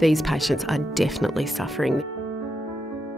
These patients are definitely suffering.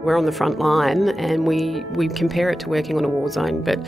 We're on the front line and we, we compare it to working on a war zone, but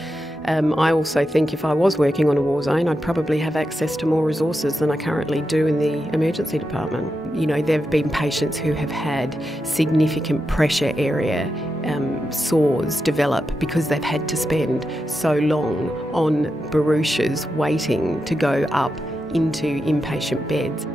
um, I also think if I was working on a war zone, I'd probably have access to more resources than I currently do in the emergency department. You know, there have been patients who have had significant pressure area um, sores develop because they've had to spend so long on barouches waiting to go up into inpatient beds.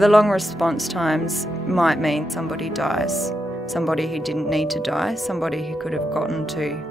The long response times might mean somebody dies somebody who didn't need to die, somebody who could have gotten to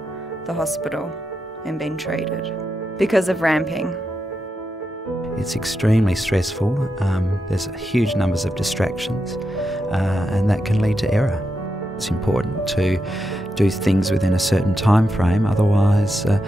the hospital and been treated because of ramping. It's extremely stressful. Um, there's huge numbers of distractions, uh, and that can lead to error. It's important to do things within a certain time frame, otherwise, uh,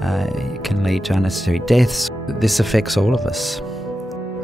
uh, it can lead to unnecessary deaths. This affects all of us.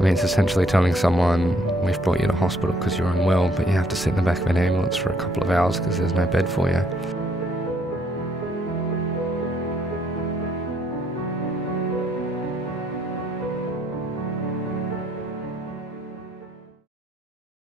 I mean, it's essentially telling someone, we've brought you to hospital because you're unwell, but you have to sit in the back of an ambulance for a couple of hours because there's no bed for you.